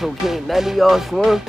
So can't none of y'all swim?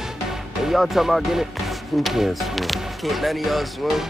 And y'all talking about getting Who can't swim? can't none of y'all swim?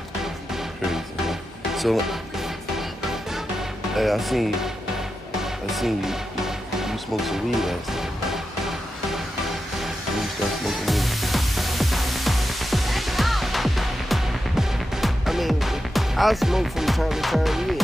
Crazy, man. So, hey, I seen you. I seen you. You smoked some weed last night. When you start smoking weed? I mean, I smoke from time to time, yeah.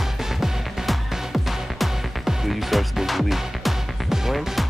When you start smoking weed? When?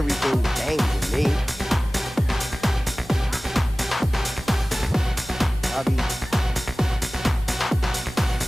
Everything thing to me. I be,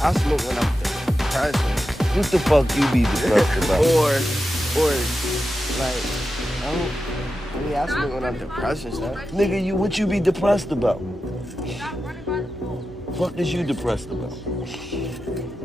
I smoke when I'm depressed, What the fuck you be depressed about? or, or like, I don't. I mean, I smoke when I'm depressed and stuff. Nigga, you what you be depressed about? Fuck is you depressed about?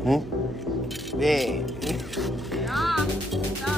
Hmm? Man,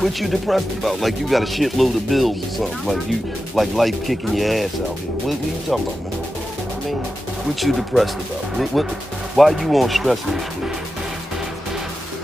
What you depressed about? Like you got a shitload of bills or something? Like you like life kicking your ass out here? What, what you talking about, man? I mean, What you depressed about? What, what why you on stress and shit?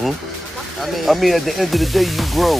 Hmm? I mean, I mean, at the end of the day, you grow.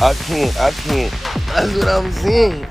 I can't, I can't. that's what I'm saying.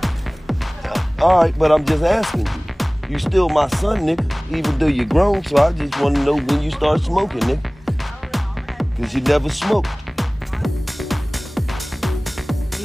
All right, but I'm just asking you. You still my son, nigga, even though you're grown. So I just want to know when you start smoking, nigga. Cause you never smoked.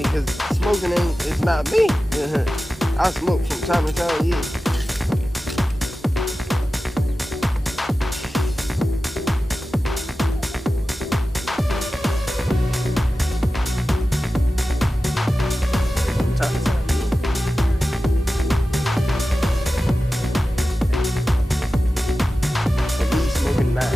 Yeah, cause smoking ain't it's not me. I smoke from time to time, yeah.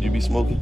You be to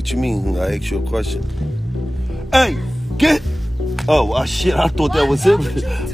What you mean? I asked you a question. Hey, get. Oh, ah, shit! I thought that was him.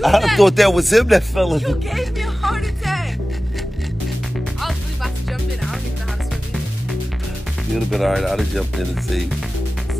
I thought that was him that fell in. You gave me a heart attack. I was really about to jump in. I don't even know how to swim either. You'd have been all right. I'd have jumped in and see.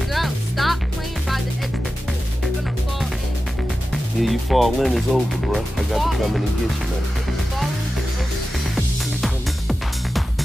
No, stop playing by the edge of the pool. You're gonna fall in. "Yeah, you fall in, it's over, bro. I got to come in and get you, man."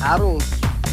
I don't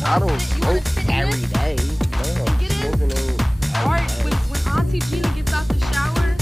I don't smoke wanna sit in? every day. No, And get in? smoking ain't All right, every when, day. when Auntie Gina gets out the shower,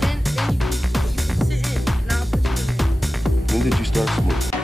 then then you can, you can sit in, and I'll put you in. When did you start smoking?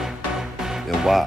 And why?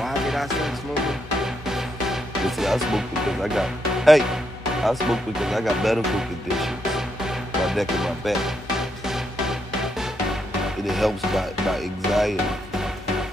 Why did I start smoking? You see, I smoke because I got. Hey, I smoke because I got medical conditions. My neck and my back. And it helps my, my anxiety.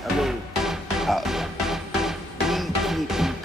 I mean, I, weed keep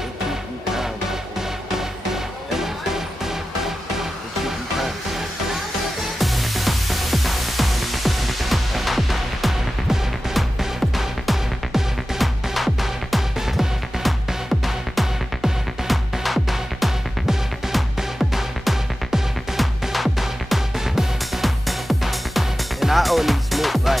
I only smoke like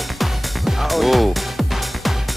I only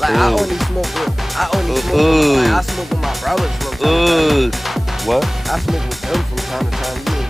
Like I only smoke with I only smoke with, like, I smoke with my brothers from time to time. What? I smoke with them from time to time, yeah.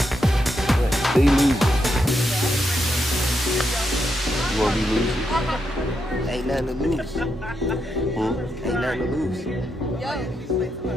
They lose. You want to be losing? Ain't nothing to lose. Hmm? Ain't nothing to lose.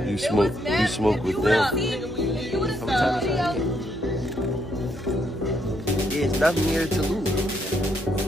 You smoke. You smoke with them. From time to time. Yeah, it's nothing here to lose.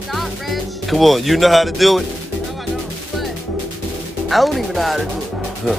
Stop, Reg. Come on, you know how to do it. I don't even know how to do it. Huh.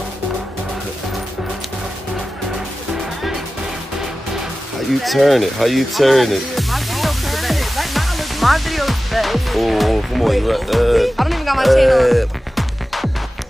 How you turn it? How you turn it? My video is the best. My video is the. Oh, come on, you right. Uh, I don't even got my chain on. uh,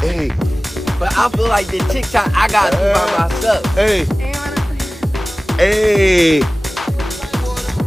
Hey, But I feel like the TikTok I gotta do by myself. hey, And hey,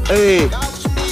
hey.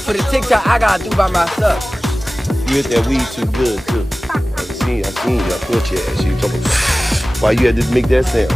For the TikTok I gotta do by myself. You hit that weed too good too. I seen, I seen you. I caught your ass. You talking? Why you had to make that sound?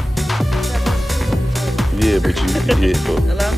Yeah, but you, yeah, but Hello?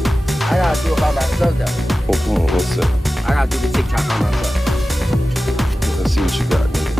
I gotta do it by myself though. oh, come on, one sec. I gotta do the TikTok by myself. Let's see what you got, nigga.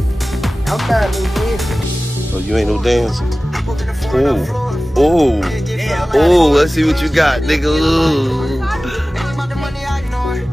I'm not no dancer. Oh, you ain't no dancer. Oh, Ooh. Ooh, let's see what you got, nigga. Ooh.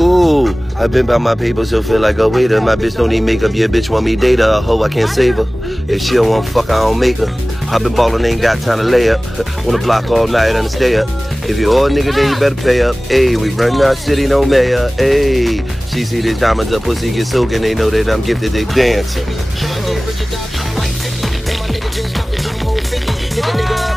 Ooh. I've been by my paper, so feel like a waiter. My bitch don't need makeup, yeah, bitch want me data. A hoe, I can't save her. If she don't want fuck, I don't make her. I've been ballin', ain't got time to lay up. Wanna block all night and stay up. If you all nigga, then you better pay up. Ayy, we run our city, no mayor. Ayy, she see these diamonds, up, pussy get soaking. They know that I'm gifted, they dancing.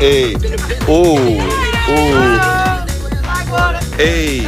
Ayy, ooh, ooh, ayy,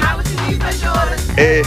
ayy,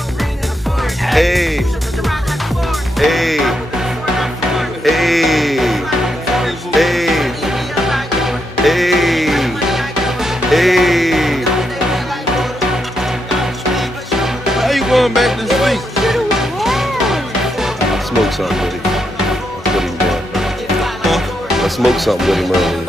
ayy, ayy, ayy, ayy, ayy, ayy. How you going back to sleep? Smoke something with him. I put him down. I smoked something with him earlier.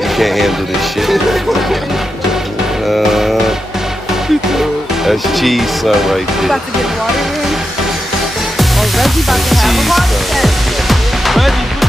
You can't handle this shit. Uh, that's cheese, son, right there. About to get water in. Oh, Reggie about to have a Jeez, water son. test. Reggie,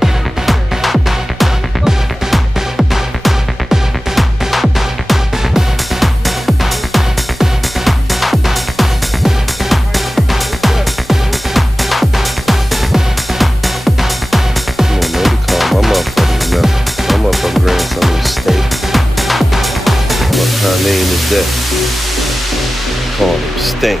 of name is that? Call him Stink.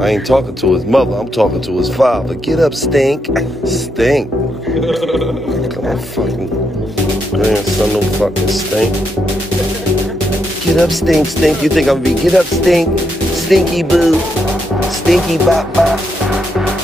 I ain't talking to his mother. I'm talking to his father. Get up, Stink. Stink. Come on, fucking grandson, no fucking stink. Get up, stink, stink. You think I'm gonna be get up, stink, stinky boo, stinky bop bop.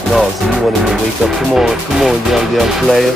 No, so you want him to wake up? Come on, come on, young young player.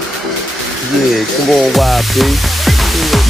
Yeah, come on, Wild P.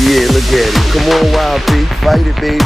Yeah, look at it. Come on, Wild P. Fight it, baby.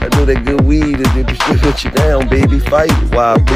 I know that good weed is to put you down, baby. Fight it, Wild P.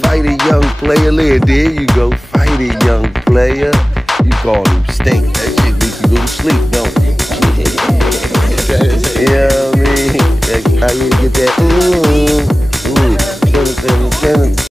Fight it, young player. There, there you go. Fight it, young player. You call him stink. That shit make you go to sleep, don't it? Yeah, I mean, that, how you get that? Ooh, ooh,